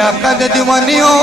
आका दे दीवानी हो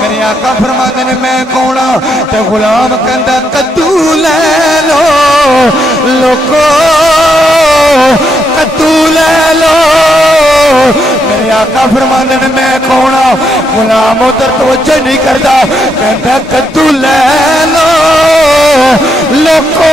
मेरे आका फरमाते ने, मैं कौन ते गुलाम कहता कद्दू ले लो लोको कद्दू ले लो। मेरे आका फरमाते ने, मैं कौन गुलाम उधर तवज्जो नहीं करता कहता कद्दू ले लो लोको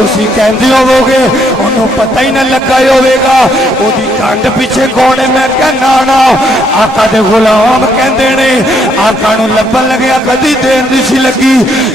ਤੁਸੀਂ ਕਹਿੰਦੇ ਹੋਵੋਗੇ ਉਹਨੂੰ ਪਤਾ ਹੀ ਨਾ ਲੱਗਾ ਹੋਵੇਗਾ ਉਹਦੀ ਕੰਡ ਪਿੱਛੇ ਕੌਣ ਹੈ ਮੈਂ ਕਹਿੰਦਾ ਨਾ ਆਕਾ ਦੇ ਗੁਲਾਮ ਕਹਿੰਦੇ ਨੇ ਆਕਾ ਨੂੰ ਲੱਭਣ ਲੱਗਿਆ ਕਦੀ ਦੇਰ ਨਹੀਂ ਸੀ ਲੱਗੀ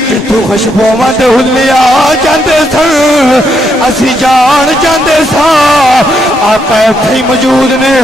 ਕਿੱਥੋਂ ਖੁਸ਼ਬੂਆਂ ਤੇ ਹੁੱਲੇ ਆ ਜਾਂਦੇ ਸਨ ਅਸੀਂ ਜਾਣ ਜਾਂਦੇ ਸਾਂ ਆਕਾ ਇੱਥੇ ਹੀ ਮੌਜੂਦ ਨੇ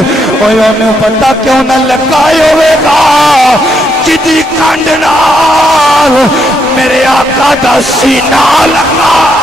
ਓਏ ਉਹਨੂੰ ਪਤਾ ਕਿਉਂ ਨਾ ਲੱਗਾ ਹੋਵੇਗਾ ਜਿਹਦੀ ਕੰਡ ਨਾਲ ਮੇਰੇ ਆਕਾ ਦਾ ਸੀਨਾ ਲੱਗਾ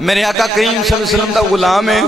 मेरे आका करीम सल्लल्लाहु अलैहि वसल्लम ਦਾ ਗੁਲਾਮ ਹੈ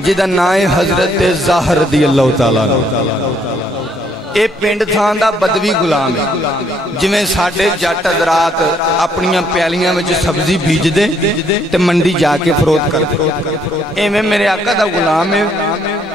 ਜਿਹਦਾ ਨਾਂ ਹੈ ਹਜ਼ਰਤ ਜ਼ਾਹਰ ਰਦੀ ਅੱਲਾਹ ਤਾਲਾ ਇਹ ਪਿੰਡ ਥਾਂ ਦਾ ਬਦਵੀ ਗੁਲਾਮ ਹੈ ਜਿਵੇਂ ਸਾਡੇ ਜੱਟ ਹਜ਼ਰਾਤ ਆਪਣੀਆਂ ਪਿਆਲੀਆਂ ਵਿੱਚ ਸਬਜ਼ੀ ਬੀਜਦੇ ਤੇ ਮੰਡੀ ਜਾ ਕੇ ਫਰੋਤ ਕਰਦੇ ਐਵੇਂ ਮੇਰੇ ਆਕਾ ਦਾ ਗੁਲਾਮ ਹੈ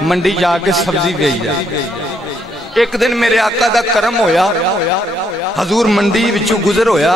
ਮੰਡੀ ਜਾ ਕੇ ਸਬਜ਼ੀ ਵੇਚਦਾ एक दिन मेरे आका का करम होया। हजूर मंडी विचों गुजर होया।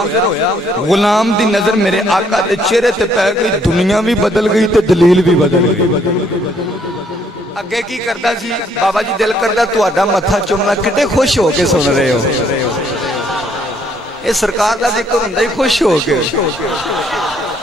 गुलाम की नज़र मेरे आका के चेहरे ते पै गई, दुनिया भी बदल गई ते दलील भी बदल गई। अगे की करता जी? बाबा जी दिल करता थोड़ा मथा चुमना कितने खुश हो के सुन रहे हो? ये सरकार का ज़िक्र होंगे खुश हो के।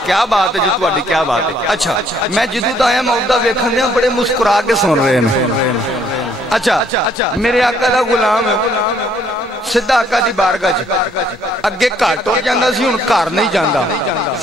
क्या बात है जी थोड़ी क्या बात है। अच्छा मैं जिदू का आया, मैं उदा वेखन दिया बड़े मुस्कुरा के सुन रहे हैं ਅੱਛਾ, ਮੇਰੇ ਆਕਾ ਦਾ ਗੁਲਾਮ ਸਿੱਧਾ ਆਕਾ ਦੀ ਬਾਰਗਾਹ 'ਚ। ਅੱਗੇ ਘਾਟ ਹੋ ਜਾਂਦਾ ਸੀ, ਹੁਣ ਘਰ ਨਹੀਂ ਜਾਂਦਾ।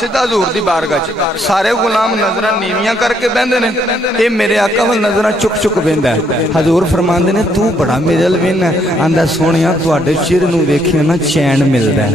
ਸਿੱਧਾ ਹਜ਼ੂਰ ਦੀ ਬਾਰਗਾਹ 'ਚ। ਸਾਰੇ ਗੁਲਾਮ ਨਜ਼ਰਾਂ ਨੀਵੀਆਂ ਕਰਕੇ ਬਹਿੰਦੇ ਨੇ। ਇਹ ਮੇਰੇ ਆਕਾ ਵੱਲ ਨਜ਼ਰਾਂ ਚੁੱਕ ਚੁੱਕ ਬਹਿੰਦਾ ਹਜ਼ੂਰ ਫਰਮਾਉਂਦੇ ਨੇ, ਤੂੰ ਬੜਾ ਮੇਰੇ ਵੱਲ ਵੇਨਾ ਆਂਦਾ, ਸੋਹਣਿਆ, ਤੁਹਾਡੇ ਚਿਹਰੇ ਨੂੰ ਵੇਖਿਆ ਨਾ ਚੈਨ ਮਿਲਦਾ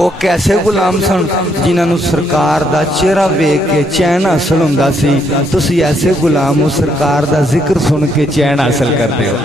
ਉਹ ਕੈਸੇ ਗੁਲਾਮ ਸਨ ਜਿਨ੍ਹਾਂ ਨੂੰ ਸਰਕਾਰ ਦਾ ਚਿਹਰਾ ਵੇਖ ਕੇ ਚੈਨ ਹਾਸਲ ਹੁੰਦਾ ਸੀ ਤੁਸੀਂ ਐਸੇ ਗੁਲਾਮ ਹੋ ਸਰਕਾਰ ਦਾ ਜ਼ਿਕਰ ਸੁਣ ਕੇ ਚੈਨ ਹਾਸਲ ਕਰਦੇ ਹੋ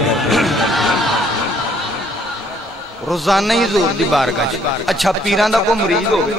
ਰੋਜ਼ਾਨਾ ਹੀ ਜ਼ੋਰ ਦੀ ਬਾਰਗਾਹ 'ਚ ਅੱਛਾ ਪੀਰਾਂ ਦਾ ਕੋਈ ਮੁਰੀਦ ਹੋਵੇ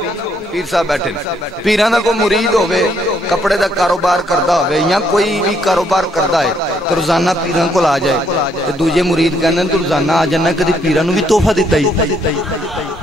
ਪੀਰ ਸਾਹਿਬ ਬੈਠੇ ਨੇ ਪੀਰਾਂ ਦਾ ਕੋਈ ਮੁਰੀਦ ਹੋਵੇ ਕੱਪੜੇ ਦਾ ਕਾਰੋਬਾਰ ਕਰਦਾ ਹੋਵੇ ਜਾਂ ਕੋਈ ਵੀ ਕਾਰੋਬਾਰ ਕਰਦਾ ਹੈ ਤੇ ਰੋਜ਼ਾਨਾ ਪੀਰਾਂ ਕੋਲ ਆ ਜਾਏ ਤੇ ਦੂਜੇ ਮੁਰੀਦ ਕਹਿੰਦੇ ਨੇ ਤੂੰ ਰੋਜ਼ਾਨਾ ਆ ਜਾਣਾ ਕਦੀ ਪੀਰਾਂ ਨੂੰ ਵੀ ਤੋਹਫਾ ਦਿੱਤਾ ਹੀ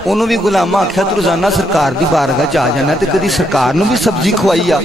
ਉਹਨੂੰ ਵੀ ਗੁਲਾਮ ਆਖਿਆ, ਤੂੰ ਰੋਜ਼ਾਨਾ ਸਰਕਾਰ ਦੀ ਬਾਰਗਾਹ 'ਚ ਆ ਜਾਣਾ ਤੇ ਕਦੀ ਸਰਕਾਰ ਨੂੰ ਵੀ ਸਬਜ਼ੀ ਖਵਾਈ ਆ।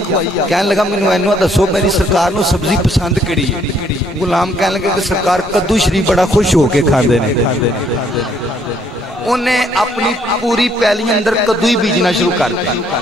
ਕਹਿਣ ਲੱਗਾ ਮੈਨੂੰ ਇਹਨੂੰ ਦੱਸੋ, ਮੇਰੀ ਸਰਕਾਰ ਨੂੰ ਸਬਜ਼ੀ ਪਸੰਦ ਕਿਹੜੀ ਹੈ? ਗੁਲਾਮ ਕਹਿਣ ਲੱਗਾ ਕਿ ਸਰਕਾਰ ਕੱਦੂ ਸ਼ਰੀਫ ਬੜਾ ਖੁਸ਼ ਹੋ ਕੇ ਖਾਂਦੇ ਨੇ। ਉਹਨੇ ਆਪਣੀ ਪੂਰੀ ਪੈਲੀ ਅੰਦਰ ਕੱਦੂ ਹੀ ਬੀਜਣਾ ਸ਼ੁਰੂ ਕਰ ਦਿੱਤਾ।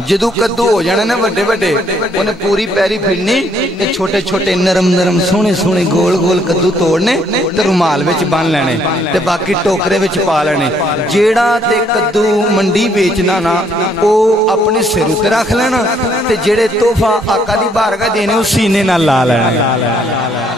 ਜਦੋਂ ਕੱਦੂ ਹੋ ਜਾਣੇ ਨੇ ਵੱਡੇ ਵੱਡੇ, ਉਹਨੇ ਪੂਰੀ ਪੈਰੀ ਫਿਰਨੀ ਤੇ ਛੋਟੇ ਛੋਟੇ ਨਰਮ ਨਰਮ ਸੋਹਣੇ ਸੋਹਣੇ ਗੋਲ ਗੋਲ ਕੱਦੂ ਤੋੜਨੇ ਤੇ ਰੁਮਾਲ ਵਿੱਚ ਬੰਨ ਲੈਣੇ ਤੇ ਬਾਕੀ ਟੋਕਰੇ ਵਿੱਚ ਪਾ ਲੈਣੇ। ਜਿਹੜਾ ਤੇ ਕੱਦੂ ਮੰਡੀ ਵੇਚਣਾ ਨਾ, ਉਹ ਆਪਣੇ ਸਿਰ ਉੱਤੇ ਰੱਖ ਲੈਣਾ ਤੇ ਜਿਹੜੇ ਤੋਹਫਾ ਆਕਾ ਦੀ ਬਾਰਗਾ ਦੇਣੇ, ਉਹ ਸੀਨੇ ਨਾਲ ਲਾ ਲੈਣਾ।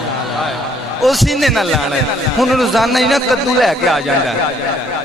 ਉਹ ਸੀਨੇ ਨਾਲ ਲਾਣਾ ਹੁਣ ਰੋਜ਼ਾਨਾ ਹੀ ਨਾ ਕੱਦੂ ਲੈ ਕੇ ਆ ਜਾਂਦਾ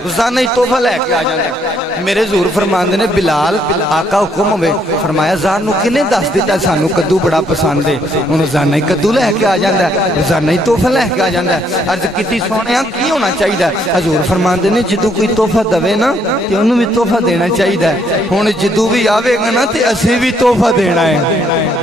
ਰੋਜ਼ਾਨਾ ਹੀ ਤੋਹਫਾ ਲੈ ਕੇ ਆ ਜਾਂਦਾ ਮੇਰੇ ਜ਼ੂਰ ਫਰਮਾਉਂਦੇ ਨੇ ਬਿਲਾਲ ਆਕਾ ਹੁਕਮ ਹੋਵੇ ਫਰਮਾਇਆ ਜ਼ਾਰ ਨੂੰ ਕਿਨੇ ਦੱਸ ਦਿੱਤਾ ਸਾਨੂੰ ਕੱਦੂ ਬੜਾ ਪਸੰਦ ਹੈ ਹੁਣ ਰੋਜ਼ਾਨਾ ਹੀ ਕੱਦੂ ਲੈ ਕੇ ਆ ਜਾਂਦਾ ਰੋਜ਼ਾਨਾ ਹੀ ਤੋਹਫਾ ਲੈ ਕੇ ਆ ਜਾਂਦਾ ਅਰਜ਼ ਕੀਤੀ ਸੋਹਣਿਆ ਕੀ ਹੋਣਾ ਚਾਹੀਦਾ ਹਜ਼ੂਰ ਫਰਮਾਉਂਦੇ ਨੇ ਜਦੋਂ ਕੋਈ ਤੋਹਫਾ ਦਵੇ ਨਾ ਤੇ ਉਹਨੂੰ ਵੀ ਤੋਹਫਾ ਦੇਣਾ ਚਾਹੀਦਾ ਹੁਣ ਜਦੋਂ ਵੀ ਆਵੇਗਾ ਨਾ ਤੇ ਅਸੀਂ ਵੀ ਤੋਹਫਾ ਦੇਣਾ ਹੈ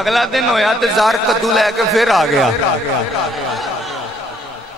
ਅਗਲਾ ਦਿਨ ਹੋਇਆ ਤੇ ਜ਼ਾਰ ਕੱਦੂ ਲੈ ਕੇ ਫਿਰ ਆ ਗਿਆ।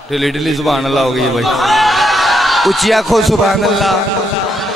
ਢਿੱਲੀ ਢਿੱਲੀ ਜ਼ੁਬਾਨ ਅੱਲਾ ਹੋ ਗਈ ਹੈ ਭਾਈ ਉੱਚੀ ਆਖੋ ਸੁਭਾਨ ਅੱਲਾ।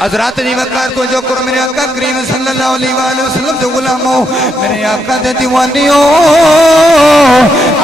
हज़रत जी वकार को जो करो मेरे आका करीम सल्लल्लाहु अलैहि वसल्लम जो गुलामो मेरे आका दे दीवानियो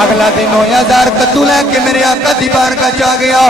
अगला दिन होया जार कद्दू लेके मेरे आका दी बारगाह जा गया।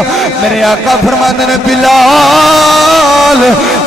मेरे आका फरमाते ने बिलाल,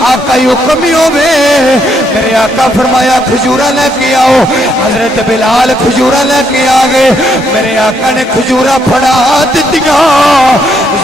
आका हुक्म ही होवे। मेरे आका फरमाया, खजूरा लेके आओ। हज़रत बिलाल खजूरा लेके आ गए। मेरे आका ने खजूरा फड़ा दित्तियाँ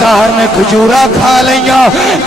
जार ने खजूरा खा लिया।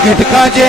गिटका जे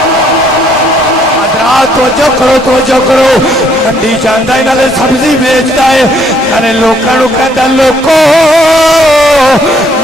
तवजो करो तवजो करो। मंडी जाता है नाले सब्ज़ी बेचता है। नाले लोगों कहता, लोको,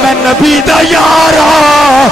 मैं नबी दा यार हाँ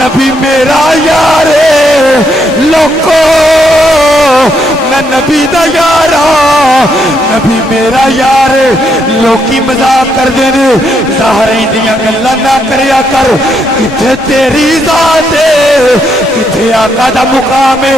नबी मेरा यार है। लोको, मैं नबी दा यार हाँ नबी मेरा यार है। लोकी मज़ाक करते ने सारे दियाँ गल्लां ना कर तेरी जात है। जिथे आका का मुकाम है।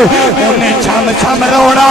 उन्हें छम छम रोना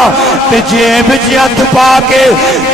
जेब च हथ पा के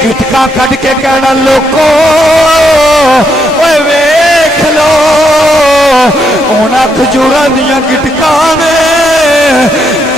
किटका कट के कहना, लोको वेख लो उन्हें खजूर दिटका ने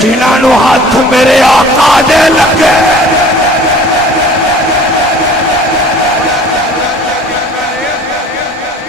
जिन्होंने हथ मेरे आका दे लगे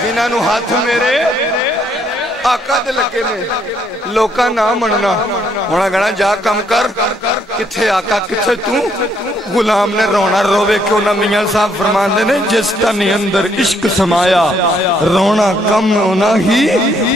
जिन्होंने हाथ मेरे ਹਾਕਾ ਤੇ ਲੱਗੇ ਨੇ ਲੋਕਾਂ ਨਾ ਮੰਨਣਾ ਹੁਣ ਕਹਣਾ ਜਾ ਕੰਮ ਕਰ ਕਿੱਥੇ ਆਕਾ ਕਿੱਥੇ ਤੂੰ ਗੁਲਾਮ ਨੇ ਰੋਣਾ ਰੋਵੇ ਕਿਉਂ ਨਾ ਮੀਆਂ ਸਾਹਿਬ ਫਰਮਾਉਂਦੇ ਨੇ ਜਿਸ ਤਨ ਅੰਦਰ ਇਸ਼ਕ ਸਮਾਇਆ ਰੋਣਾ ਕਮ ਨਾ ਹੀ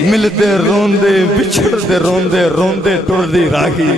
ਮਿਲਦੇ ਰੋਂਦੇ ਵਿਛੜਦੇ ਰੋਂਦੇ ਰੋਂਦੇ ਟੁਰਦੀ ਰਾਹੀ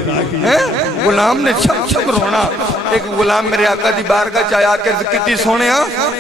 ਹੈ ਗੁਲਾਮ ਨੇ ਛਮ ਛਮ ਰੋਣਾ ਇੱਕ ਗੁਲਾਮ ਮੇਰੇ ਆਕਾ ਦੀ ਬਾਰਗਾ ਚ ਆਇਆ ਕੇ ਕੀਤੀ, ਸੋਹਣਿਆ,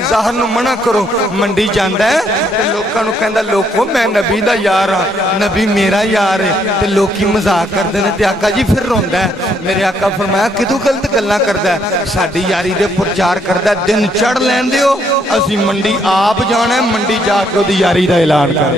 ਜ਼ਾਹਰ ਨੂੰ ਮਨਾ ਕਰੋ। ਮੰਡੀ ਜਾਂਦਾ ਤੇ ਲੋਕਾਂ ਨੂੰ ਕਹਿੰਦਾ, ਲੋਕੋ, ਮੈਂ ਨਬੀ ਦਾ ਯਾਰ ਆ ਨਬੀ ਮੇਰਾ ਯਾਰ ਹੈ ਤੇ ਲੋਕੀ ਮਜ਼ਾਕ ਕਰਦੇ ਨੇ ਤੇ ਆਕਾ ਜੀ ਫਿਰ ਰੋਂਦਾ ਮੇਰੇ ਆਕਾ ਫਰਮਾਇਆ, ਕਿਦੋਂ ਗਲਤ ਗੱਲਾਂ ਕਰਦਾ ਸਾਡੀ ਯਾਰੀ ਦੇ ਪ੍ਰਚਾਰ ਕਰਦਾ ਦਿਨ ਚੜ ਲੈਣ ਦਿਓ ਅਸੀਂ ਮੰਡੀ ਆਪ ਜਾਣਾ ਮੰਡੀ ਜਾ ਕੇ ਉਹਦੀ ਯਾਰੀ ਦਾ ਐਲਾਨ ਕਰ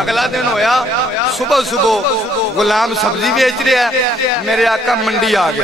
ਅਗਲਾ ਦਿਨ ਹੋਇਆ ਸਵੇਰ ਸਵੇਰ ਗੁਲਾਮ ਸਬਜ਼ੀ ਵੇਚ ਰਿਹਾ ਮੇਰੇ ਆਕਾ ਮੰਡੀ ਆ ਗਿਆ।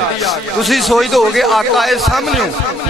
ਤੁਸੀਂ ਸੋਚਦੇ ਹੋਗੇ ਆਕਾ ਆਏ ਸਾਹਮਣੇ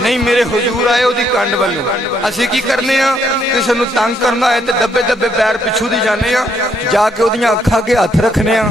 ਨਹੀਂ, ਮੇਰੇ ਹਜ਼ੂਰ ਆਏ ਉਹਦੀ ਕੰਡ ਵੱਲੋਂ। ਅਸੀਂ ਕੀ ਕਰਨੇ ਆ? ਕਿਸੇ ਨੂੰ ਤੰਗ ਕਰਨਾ ਹੈ ਤੇ ਦੱਬੇ ਦੱਬੇ ਪੈਰ ਪਿੱਛੂ ਦੀ ਜਾਂਦੇ ਆ। ਜਾ ਕੇ ਉਹਦੀਆਂ ਅੱਖਾਂ ਅੱਗੇ ਹੱਥ ਰੱਖਨੇ ਆ।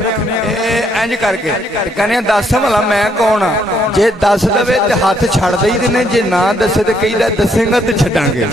ਇੰਜ ਕਰਕੇ। ਤੇ ਕਹਿੰਦੇ ਆ, ਦੱਸ ਭਲਾ ਮੈਂ ਕੌਣ ਆ? ਜੇ ਦੱਸ ਦਵੇ ਤੇ ਹੱਥ ਛੱਡ ਦੇਈਦੇ ਨੇ ਜੇ ਨਾ ਦੱਸੇ ਤੇ ਕਹੀਦਾ ਦੱਸੇਗਾ ਤੇ ਛੱਡਾਂਗੇ।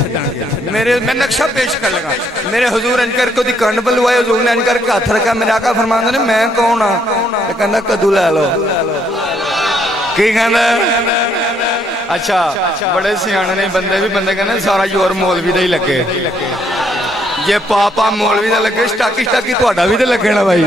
ਮੇਰੇ, ਮੈਂ ਨਕਸ਼ਾ ਪੇਸ਼ ਕਰ ਲਗਾ। ਮੇਰੇ ਹਜ਼ੂਰ ਇੰਜ ਕਰਕੇ ਉਹਦੀ ਕੰਡ ਵੱਲੋਂ ਆਏ, ਹਜ਼ੂਰ ਨੇ ਇੰਜ ਕਰਕੇ ਹੱਥ ਰੱਖਿਆ। ਮੇਰੇ ਆਕਾ ਫਰਮਾਉਂਦੇ ਨੇ, ਮੈਂ ਕੌਣ ਆ? ਤੇ ਕਹਿੰਦਾ, ਕਦੂ ਲੈ ਲਓ। ਕੀ ਕਹਿੰਦਾ? ਅੱਛਾ, ਬੜੇ ਸਿਆਣੇ ਨੇ ਬੰਦੇ ਵੀ, ਬੰਦੇ ਕਹਿੰਦੇ ਸਾਰਾ ਜ਼ੋਰ ਮੌਲਵੀ ਦਾ ਹੀ ਲੱਗੇ। ਜੇ ਪਾਪਾ ਮੌਲਵੀ ਦਾ ਲੱਗੇ, ਸਟਾਕੀ ਸਟਾਕੀ ਤੁਹਾਡਾ ਵੀ ਤੇ ਲੱਗਣਾ ਬਾਈ।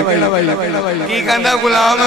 ਕੀ ਕਹਿੰਦਾ ਗੁਲਾਮ?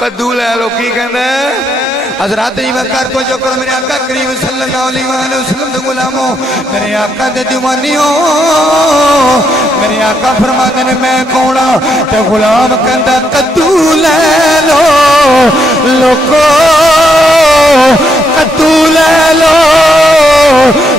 ਕੱਦੂ ਲੈ ਲੋ ਕੀ ਕਹਿੰਦਾ? हज़रत वकार को जो करो मेरे आका करीम सल्लल्लाहु गुलामो, मेरे आका दे दीवानियो, मेरे आका फरमाते ने मैं कौन ते गुलाम कहंदा कद्दू ले लो लोको कद्दू ले लो।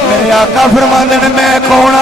मेरे आका फरमाते ने मैं कौन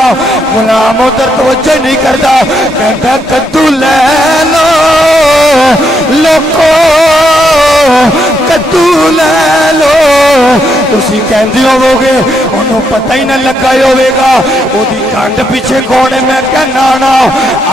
गुलाम उधर तवज्जो नहीं करता, कहता, कद्दू ले लो लोको ਕੱਦੂ ਲੈ ਲੋ ਤੁਸੀਂ ਕਹਿੰਦੇ ਹੋਵੋਗੇ ਉਹਨੂੰ ਪਤਾ ਹੀ ਨਾ ਲੱਗਾ ਹੋਵੇਗਾ ਉਹਦੀ ਕੰਡ ਪਿੱਛੇ ਕੌਣ ਹੈ ਮੈਂ ਕਹਿੰਦਾ ਨਾ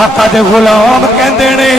ਆਕਾ ਦੇ ਗੁਲਾਮ ਕਹਿੰਦੇ ਨੇ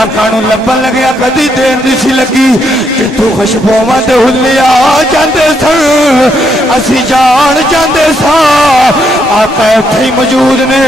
ਆਕਾ ਨੂੰ ਲੱਭਣ ਲੱਗਿਆ ਕਦੀ ਦੇਰ ਨਹੀਂ ਸੀ ਲੱਗੀ ਕਿੱਥੋਂ ਖੁਸ਼ਬੂਆਂ ਤੇ ਹੁੱਲਿਆ ਜਾਂਦੇ ਸਨ ਅਸੀਂ ਜਾਣ ਜਾਂਦੇ ਸਾਂ ਆਕਾ ਇੱਥੇ ਹੀ ਮੌਜੂਦ ਨੇ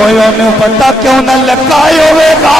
ਓਏ ਉਹਨੂੰ ਪਤਾ ਕਿਉਂ ਨਾ ਲੱਗਾ ਹੋਵੇਗਾ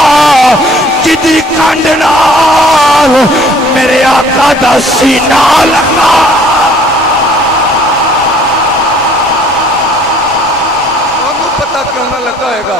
ਜਿਹਦੀ ਕੰਡ ਨਾਲ मेरे आका का सीना लगा। पता क्यों ना लगा हैगा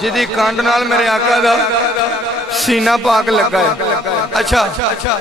जिदी कांड नाल मेरे आका का सीना पाक लगा है। अच्छा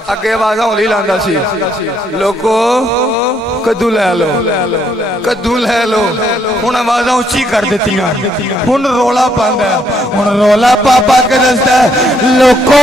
अगे आवाज़ हौली लादा सी। लोगो कदू लै लो। कद्दू लै लो। हूँ आवाजा उची कर दी हूँ रोला पाता हूँ। रोला पा पा के दसता लोको,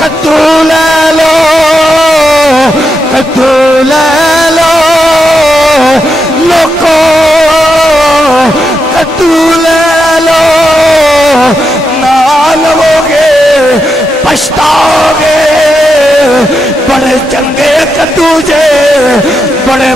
कद्दू लै लो, कद्दू लै लो, लोको, कद्दू लै लो। ना लवोगे पछताओगे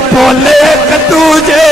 बड़े भोले कद्दू जे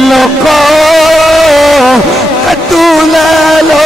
लोको कद्दू ले लो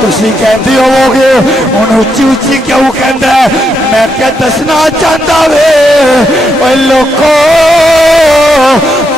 ਤੁਸੀਂ ਕਹਿੰਦੇ ਹੋਵੋਗੇ ਹੁਣ ਉੱਚੀ ਉੱਚੀ ਕਿਉਂ ਕਹਿੰਦਾ ਮੈਂ ਕਿਹਾ ਦੱਸਣਾ ਚਾਹੁੰਦਾ ਵੇ ਓਏ ਲੋਕੋ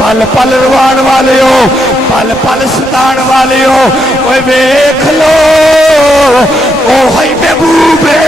ਪਲ ਪਲ ਰਵਾਨ ਵਾਲਿਓ ਪਲ ਪਲ ਸਤਾਣ ਵਾਲਿਓ ਓਏ ਵੇਖ ਲੋ ਉਹ ਹੀ ਮਹਿਬੂਬੇ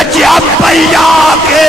ਅੱਜ ਆਪਈਆ ਕੇ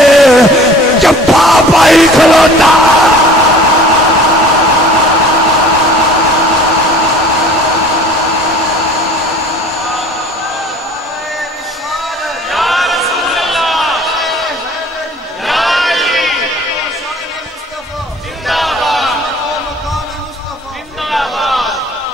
चंपा भाई खलोता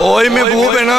ओए में है ना।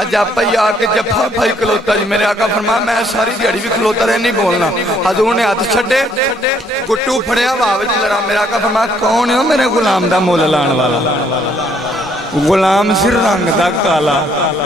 अज आप ही आके जफा खलोता जी। मेरे आका फरमा, मैं सारी दिहाड़ी भी खलोता रहा बोलना। हजूर ने हथ छे गुट्टू फड़िया मेरा आका फरमा, कौन मेरे गुलाम का मुल लाने वाला? गुलाम सिर रंग काला।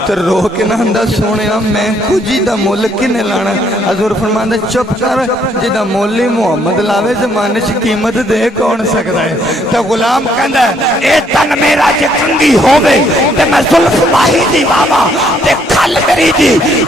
ते रो के ना सोने मैं खुजी दा मुल किने लाना? हजूर फरमांदा, चुप कर, जिदा मुल ही मोहम्मद लावे, जमाने च कीमत दे कौन सकदा है? ते गुलाम कंगी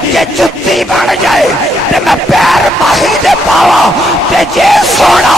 जे जुत्ती बन जाए, ते मैं पैर माही दे पावा ते जे सोना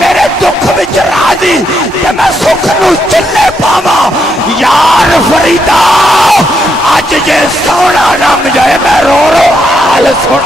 मेरे दुख विच राज़ी मैं सुख नु चिल्ले पावा। यार फरीदा! अज जे सोना रंग जाए, मैं रो रो। हाल सुन।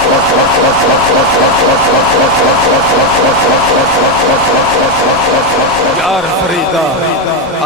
यार फरीदा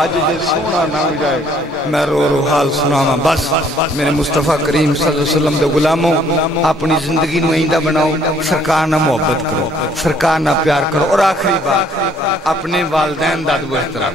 आज जे सोना लंघ जाए, मैं रो रो, हाल सुनावा। बस, मेरे मुस्तफ़ा करीम वसल्लम दे गुलामो, अपनी ज़िंदगी इंदा बनाओ। सरकार ना मोहब्बत करो, सरकार ना प्यार करो। और आखिरी बात, अपने वालदैन अदब एहतराम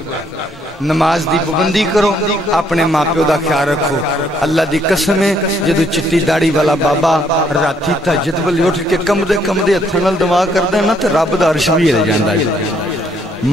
नमाज़ दी पाबंदी करो अपने मापिओ दा ख्याल रखो अल्लाह दी कसम है जदों चिट्टी दाढ़ी वाला बाबा राती तहज्जुद वेले उठ के कमदे कमदे हत्थां नाल दुआ करदा ना ते रब दा अर्श भी हिल ਜਾਂਦਾ है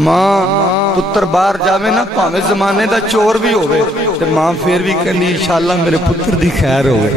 माँ पुत्र बाहर जावे ना भावे जमाने का चोर भी होवे ते माँ फिर भी कहनी इंशाल्लाह मेरे पुत्र दी खैर होवे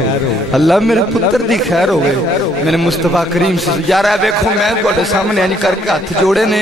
अल्लाह मेरे पुत्र दी खैर हो गए मेरे मुस्तफ़ा करीम से यार वेखो मैं थोड़े सामने इंज करके हथ जोड़े ने।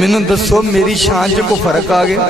मैनु दसो मेरी शान च को फ़र्क आ गया?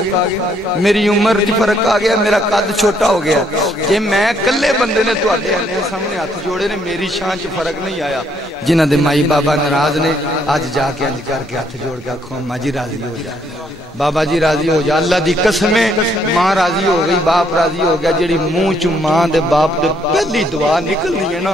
मेरी उम्र च फ़र्क आ गया? मेरा कद छोटा हो गया? जे मैं कले बंद ने सामने हथ जोड़े ने, मेरी शान च फ़र्क नहीं आया। जिन्हों के माई बाबा नाराज़ ने अज जाके अंज करके हथ जोड़ के आखो, अम्मा जी राज़ी हो जाए बाबा जी राज़ी हो जाए अल्लाह की कसमें माँ राज़ी हो गई, बाप राज़ी हो गया। जी मूह च माँ बाप के पहली दुआ निकलनी है ना।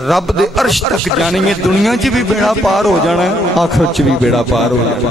रब दे अर्श तक जानी है दुनिया च भी बेड़ा पार हो जाना है आखिरत च भी बेड़ा पार हो जाना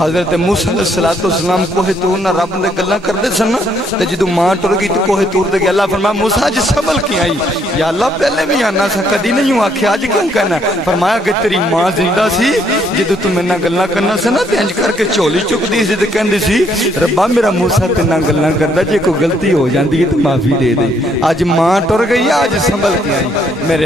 हज़रत मूसा सलातो सलाम कोहे तूर ना रब दे गल्लां करदे सन ते जदों माँ टुर गई, ते कोहे तूर ते अल्लाह फरमाया, मूसा अज संभल के आई? या अल्लाह, पहले भी आना सा, कदी नहीं आख्या अज क्यों कहना? फरमाया कि तेरी माँ ज़िंदा सी, जदों तू मेरे गल्लां करना सा ना, ते इंज करके झोली चुकदी सी, ते कहंदी सी, रब्बा, मेरा मूसा ते ना गल्लां जे कोई गलती हो जांदी है तो माफ़ी दे दे। अज माँ टुर गई अज संभल के आई मेरे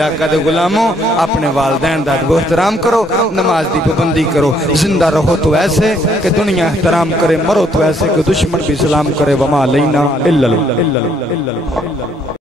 आका दे गुलामों, अपने वालदेन का एहतराम करो, नमाज़ की पाबंदी करो। ज़िंदा रहो तो ऐसे कि दुनिया एहतराम करे, मरो तो ऐसे कि दुश्मन भी सलाम करे, वमा लेना